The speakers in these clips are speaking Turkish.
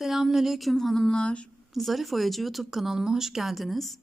Selamünaleyküm hanımlar. Zarif Oyacı YouTube kanalıma hoş geldiniz.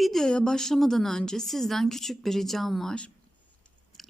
Videoya başlamadan önce sizden küçük bir ricam var.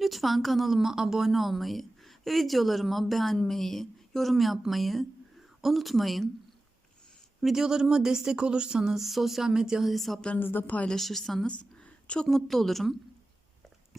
Lütfen kanalıma abone olmayı ve videolarıma beğenmeyi, yorum yapmayı unutmayın. Videolarıma destek olursanız, sosyal medya hesaplarınızda paylaşırsanız çok mutlu olurum.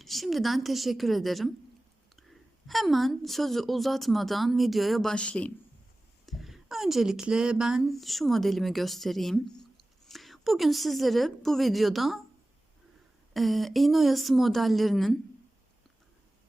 Şimdiden teşekkür ederim. Hemen sözü uzatmadan videoya başlayayım. Öncelikle ben şu modelimi göstereyim. Bugün sizlere bu videoda e, iğne oyası modellerinin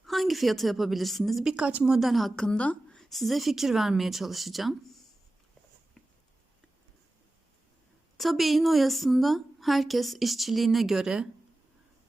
hangi fiyata yapabilirsiniz birkaç model hakkında size fikir vermeye çalışacağım. Tabii iğne oyasında herkes işçiliğine göre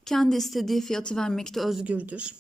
kendi istediği fiyatı vermekte özgürdür.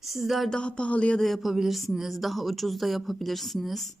Sizler daha pahalıya da yapabilirsiniz, daha ucuz da yapabilirsiniz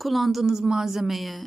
kullandığınız malzemeye,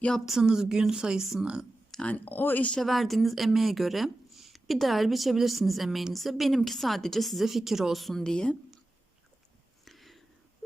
yaptığınız gün sayısına, yani o işe verdiğiniz emeğe göre bir değer biçebilirsiniz emeğinize. Benimki sadece size fikir olsun diye.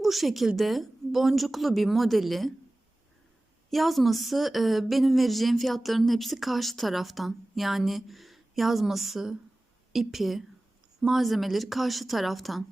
Bu şekilde boncuklu bir modeli yazması e, benim vereceğim fiyatların hepsi karşı taraftan. Yani yazması, ipi, malzemeleri karşı taraftan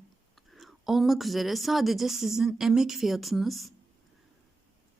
olmak üzere sadece sizin emek fiyatınız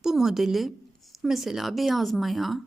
bu modeli mesela bir yazmaya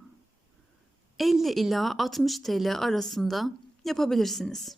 50 ila 60 TL arasında yapabilirsiniz.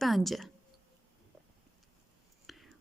Bence.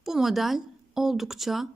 Bu model oldukça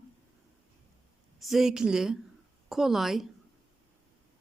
zevkli, kolay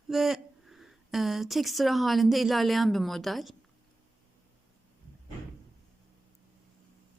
ve e, tek sıra halinde ilerleyen bir model.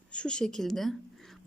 Şu şekilde.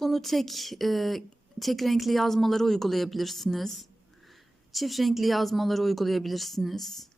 Bunu tek e, tek renkli yazmalara uygulayabilirsiniz. Çift renkli yazmaları uygulayabilirsiniz.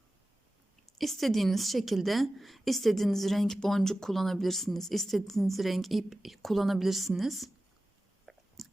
İstediğiniz şekilde istediğiniz renk boncuk kullanabilirsiniz. İstediğiniz renk ip kullanabilirsiniz.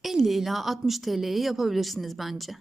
50 ila 60 TL'ye yapabilirsiniz bence.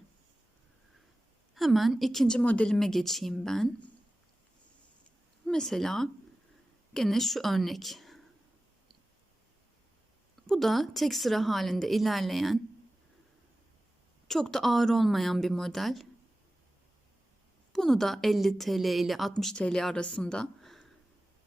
Hemen ikinci modelime geçeyim ben. Mesela gene şu örnek. Bu da tek sıra halinde ilerleyen çok da ağır olmayan bir model. Bunu da 50 TL ile 60 TL arasında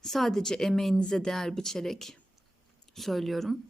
sadece emeğinize değer biçerek söylüyorum.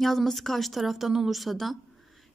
Yazması karşı taraftan olursa da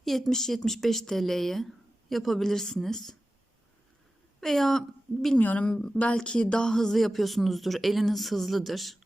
70-75 TL'ye yapabilirsiniz. Veya bilmiyorum belki daha hızlı yapıyorsunuzdur. Eliniz hızlıdır.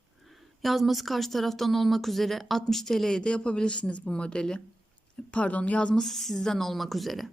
Yazması karşı taraftan olmak üzere 60 TL'ye de yapabilirsiniz bu modeli. Pardon yazması sizden olmak üzere.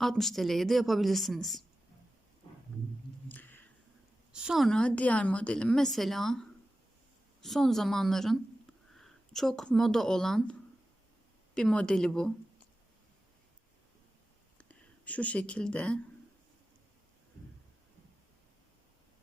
60 TL'ye de yapabilirsiniz. Sonra diğer modelim mesela son zamanların çok moda olan bir modeli bu. Şu şekilde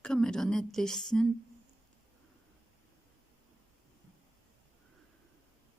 kamera netleşsin.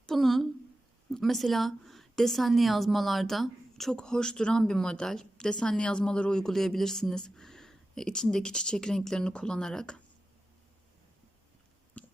Bunu mesela desenli yazmalarda çok hoş duran bir model. Desenli yazmaları uygulayabilirsiniz. İçindeki çiçek renklerini kullanarak.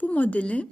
Bu modeli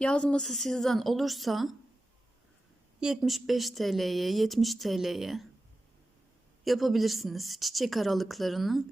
yazması sizden olursa 75 TL'ye, 70 TL'ye yapabilirsiniz çiçek aralıklarını.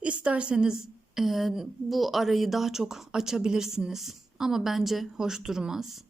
İsterseniz e, bu arayı daha çok açabilirsiniz. Ama bence hoş durmaz.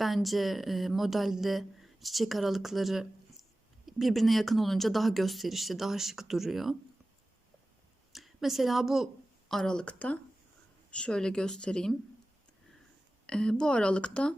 Bence e, modelde çiçek aralıkları birbirine yakın olunca daha gösterişli, daha şık duruyor. Mesela bu aralıkta şöyle göstereyim. E, bu aralıkta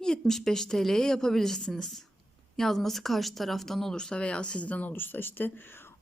75 TL'ye yapabilirsiniz. Yazması karşı taraftan olursa veya sizden olursa işte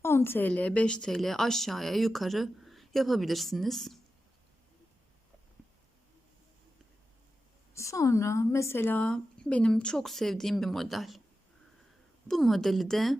10 TL, 5 TL aşağıya yukarı yapabilirsiniz. Sonra mesela benim çok sevdiğim bir model. Bu modeli de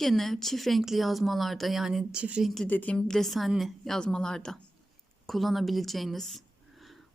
gene çift renkli yazmalarda yani çift renkli dediğim desenli yazmalarda kullanabileceğiniz.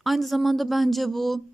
Aynı zamanda bence bu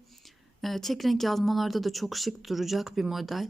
e, tek renk yazmalarda da çok şık duracak bir model.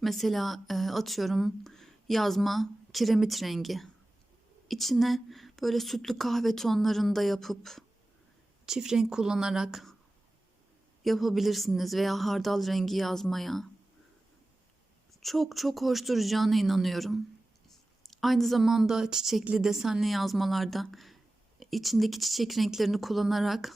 Mesela e, atıyorum yazma kiremit rengi. İçine böyle sütlü kahve tonlarında yapıp çift renk kullanarak yapabilirsiniz veya hardal rengi yazmaya. Çok çok hoş duracağına inanıyorum. Aynı zamanda çiçekli desenli yazmalarda içindeki çiçek renklerini kullanarak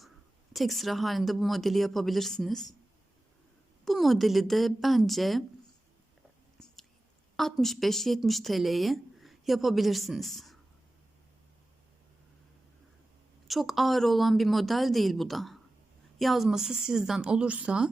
tek sıra halinde bu modeli yapabilirsiniz. Bu modeli de bence 65-70 TL'ye yapabilirsiniz. Çok ağır olan bir model değil bu da. Yazması sizden olursa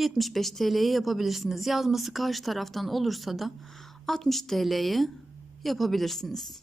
75 TL'ye yapabilirsiniz. Yazması karşı taraftan olursa da 60 TL'ye yapabilirsiniz.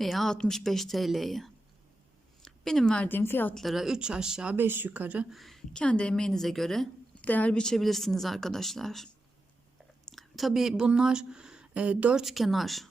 Veya 65 TL'ye. Benim verdiğim fiyatlara 3 aşağı 5 yukarı kendi emeğinize göre değer biçebilirsiniz arkadaşlar. Tabii bunlar e, dört kenar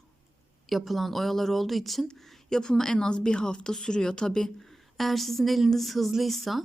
yapılan oyalar olduğu için yapımı en az bir hafta sürüyor. Tabii eğer sizin eliniz hızlıysa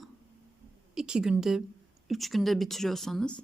iki günde, üç günde bitiriyorsanız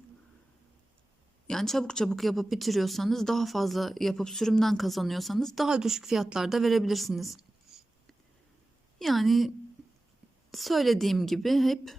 yani çabuk çabuk yapıp bitiriyorsanız daha fazla yapıp sürümden kazanıyorsanız daha düşük fiyatlarda verebilirsiniz. Yani söylediğim gibi hep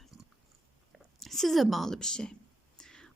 size bağlı bir şey.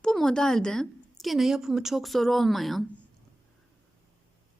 Bu modelde gene yapımı çok zor olmayan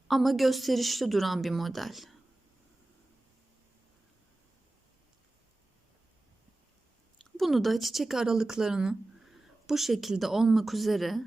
ama gösterişli duran bir model. Bunu da çiçek aralıklarını bu şekilde olmak üzere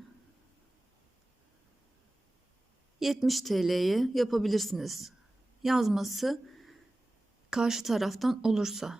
70 TL'ye yapabilirsiniz. Yazması karşı taraftan olursa.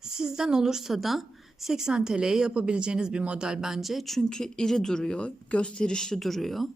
Sizden olursa da 80 TL'ye yapabileceğiniz bir model bence. Çünkü iri duruyor, gösterişli duruyor.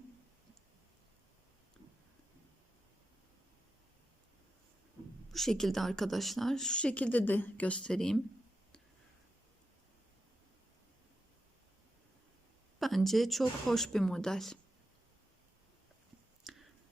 Bu şekilde arkadaşlar. Şu şekilde de göstereyim. Bence çok hoş bir model.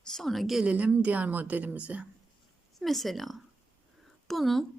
Sonra gelelim diğer modelimize. Mesela bunu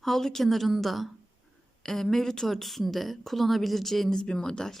havlu kenarında e, mevlüt örtüsünde kullanabileceğiniz bir model.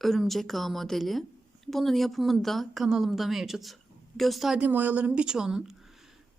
Örümcek ağı modeli. Bunun yapımı da kanalımda mevcut. Gösterdiğim oyaların birçoğunun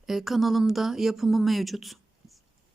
e, kanalımda yapımı mevcut.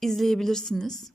İzleyebilirsiniz.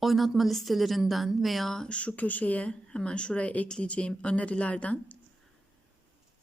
Oynatma listelerinden veya şu köşeye hemen şuraya ekleyeceğim önerilerden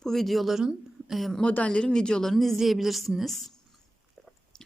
bu videoların e, modellerin videolarını izleyebilirsiniz.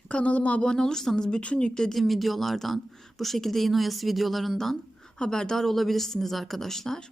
Kanalıma abone olursanız bütün yüklediğim videolardan bu şekilde yine oyası videolarından haberdar olabilirsiniz arkadaşlar.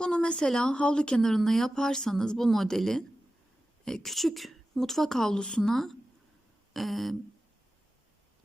Bunu mesela havlu kenarına yaparsanız bu modeli e, küçük mutfak havlusuna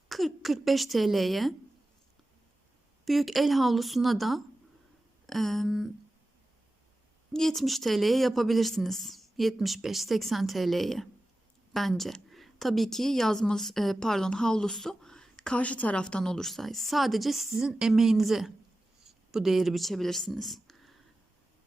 40-45 TL'ye büyük el havlusuna da 70 TL'ye yapabilirsiniz. 75-80 TL'ye bence. Tabii ki yazması e, pardon havlusu karşı taraftan olursa sadece sizin emeğinize bu değeri biçebilirsiniz.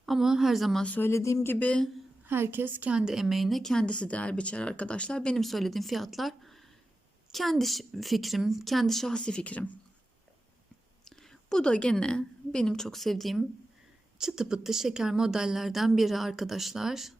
Ama her zaman söylediğim gibi herkes kendi emeğine kendisi değer biçer arkadaşlar. Benim söylediğim fiyatlar kendi fikrim, kendi şahsi fikrim. Bu da gene benim çok sevdiğim çıtı pıtı şeker modellerden biri arkadaşlar.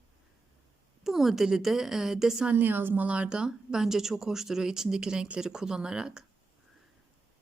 Bu modeli de e, desenli yazmalarda bence çok hoş duruyor içindeki renkleri kullanarak.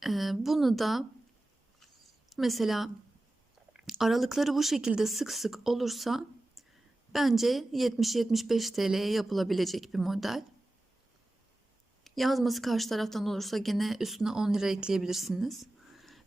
E, bunu da mesela aralıkları bu şekilde sık sık olursa bence 70-75 TL'ye yapılabilecek bir model. Yazması karşı taraftan olursa gene üstüne 10 lira ekleyebilirsiniz.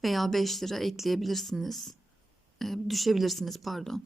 Veya 5 lira ekleyebilirsiniz. E, düşebilirsiniz pardon.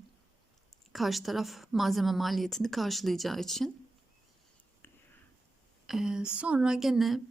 Karşı taraf malzeme maliyetini karşılayacağı için. E, sonra gene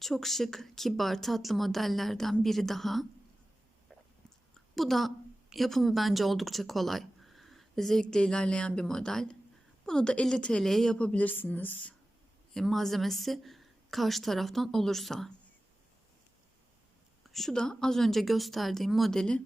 çok şık, kibar, tatlı modellerden biri daha. Bu da yapımı bence oldukça kolay ve zevkle ilerleyen bir model. Bunu da 50 TL'ye yapabilirsiniz. E, malzemesi karşı taraftan olursa. Şu da az önce gösterdiğim modeli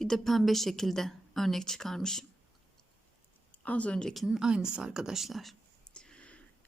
bir de pembe şekilde örnek çıkarmışım. Az öncekinin aynısı arkadaşlar.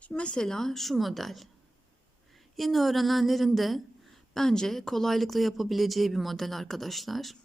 Şimdi mesela şu model. Yeni öğrenenlerin de bence kolaylıkla yapabileceği bir model arkadaşlar.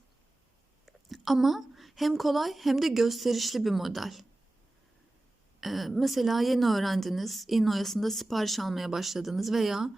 Ama hem kolay hem de gösterişli bir model. Ee, mesela yeni öğrendiniz, iğne oyasında sipariş almaya başladınız veya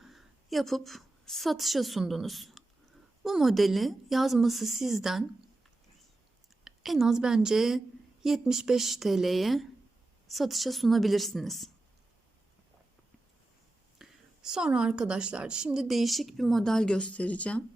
yapıp satışa sundunuz. Bu modeli yazması sizden en az bence 75 TL'ye satışa sunabilirsiniz. Sonra arkadaşlar şimdi değişik bir model göstereceğim.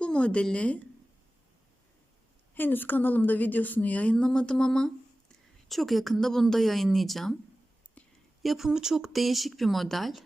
Bu modeli henüz kanalımda videosunu yayınlamadım ama çok yakında bunu da yayınlayacağım. Yapımı çok değişik bir model.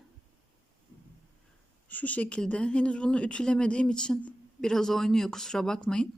Şu şekilde. Henüz bunu ütülemediğim için biraz oynuyor kusura bakmayın.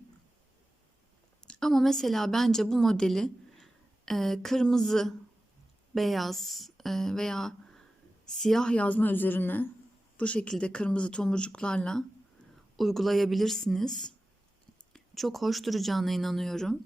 Ama mesela bence bu modeli e, kırmızı, beyaz e, veya siyah yazma üzerine bu şekilde kırmızı tomurcuklarla uygulayabilirsiniz. Çok hoş duracağına inanıyorum.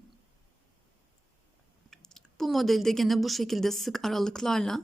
Bu modeli de gene bu şekilde sık aralıklarla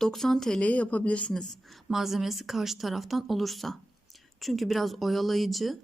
90 TL'ye yapabilirsiniz. Malzemesi karşı taraftan olursa. Çünkü biraz oyalayıcı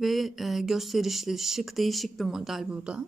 ve e, gösterişli, şık, değişik bir model bu da.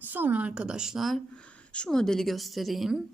Sonra arkadaşlar şu modeli göstereyim.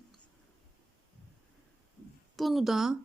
Bunu da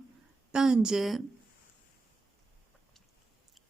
bence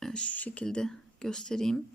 e, şu şekilde göstereyim.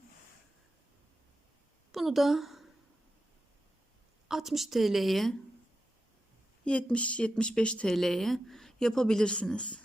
Bunu da 60 TL'ye 70-75 TL'ye yapabilirsiniz.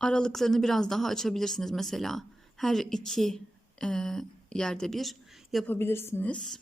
Aralıklarını biraz daha açabilirsiniz. Mesela her iki e, yerde bir yapabilirsiniz.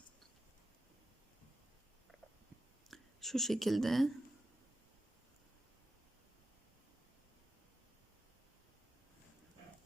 Şu şekilde.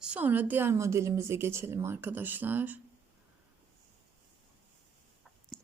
Sonra diğer modelimize geçelim arkadaşlar.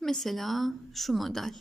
Mesela şu model.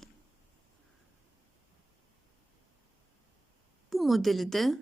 Bu modeli de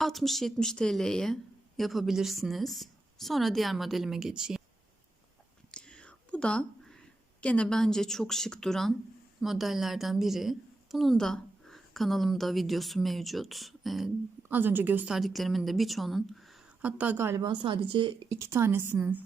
60-70 TL'ye yapabilirsiniz. Sonra diğer modelime geçeyim. Bu da gene bence çok şık duran modellerden biri. Bunun da kanalımda videosu mevcut. Ee, az önce gösterdiklerimin de birçoğunun hatta galiba sadece iki tanesinin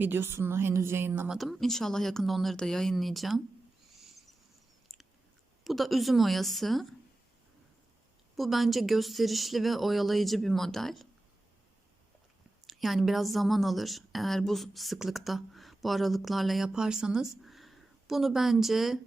videosunu henüz yayınlamadım. İnşallah yakında onları da yayınlayacağım. Bu da üzüm oyası. Bu bence gösterişli ve oyalayıcı bir model. Yani biraz zaman alır. Eğer bu sıklıkta bu aralıklarla yaparsanız bunu bence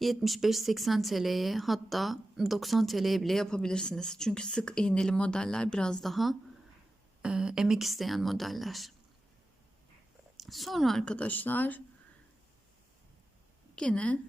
75-80 TL'ye hatta 90 TL'ye bile yapabilirsiniz. Çünkü sık iğneli modeller biraz daha e, emek isteyen modeller. Sonra arkadaşlar gene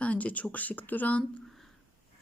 bence çok şık duran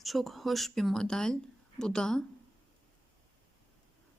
çok hoş bir model bu da.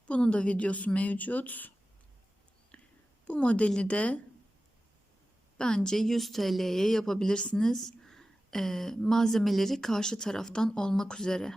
Bunun da videosu mevcut. Bu modeli de bence 100 TL'ye yapabilirsiniz. Ee, malzemeleri karşı taraftan olmak üzere.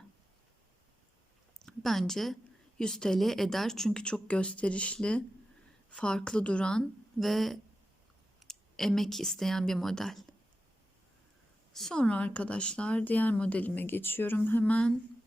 Bence 100 TL eder çünkü çok gösterişli, farklı duran ve emek isteyen bir model. Sonra arkadaşlar diğer modelime geçiyorum hemen.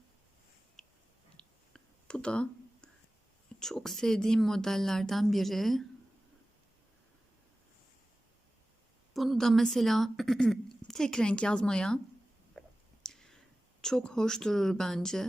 Bu da çok sevdiğim modellerden biri. Bunu da mesela tek renk yazmaya çok hoş durur bence.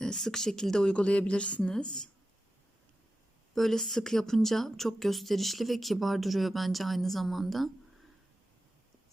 Ee, sık şekilde uygulayabilirsiniz. Böyle sık yapınca çok gösterişli ve kibar duruyor bence aynı zamanda.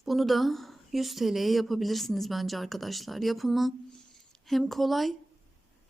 Bunu da 100 TL'ye yapabilirsiniz bence arkadaşlar. Yapımı hem kolay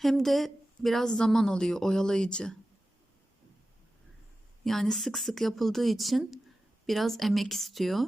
hem de biraz zaman alıyor, oyalayıcı. Yani sık sık yapıldığı için biraz emek istiyor.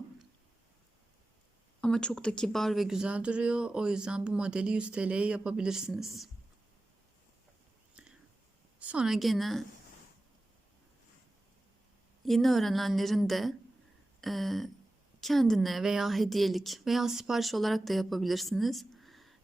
Ama çok da kibar ve güzel duruyor. O yüzden bu modeli 100 TL'ye yapabilirsiniz. Sonra gene yeni öğrenenlerin de e, kendine veya hediyelik veya sipariş olarak da yapabilirsiniz.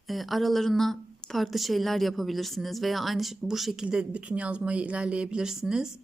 E, aralarına farklı şeyler yapabilirsiniz veya aynı bu şekilde bütün yazmayı ilerleyebilirsiniz.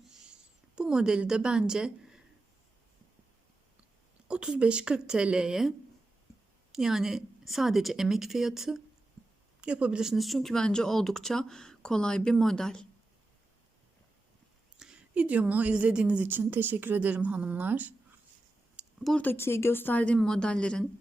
Bu modeli de bence 35-40 TL'ye yani sadece emek fiyatı yapabilirsiniz. Çünkü bence oldukça kolay bir model. Videomu izlediğiniz için teşekkür ederim hanımlar. Buradaki gösterdiğim modellerin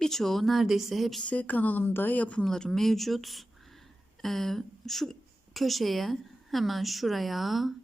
birçoğu neredeyse hepsi kanalımda yapımları mevcut. Ee, şu köşeye hemen şuraya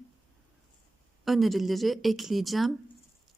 önerileri ekleyeceğim.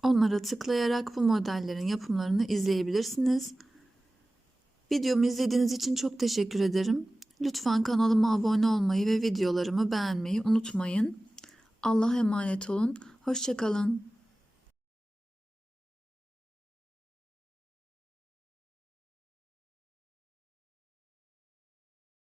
Onlara tıklayarak bu modellerin yapımlarını izleyebilirsiniz. Videomu izlediğiniz için çok teşekkür ederim. Lütfen kanalıma abone olmayı ve videolarımı beğenmeyi unutmayın. Allah'a emanet olun. Hoşçakalın.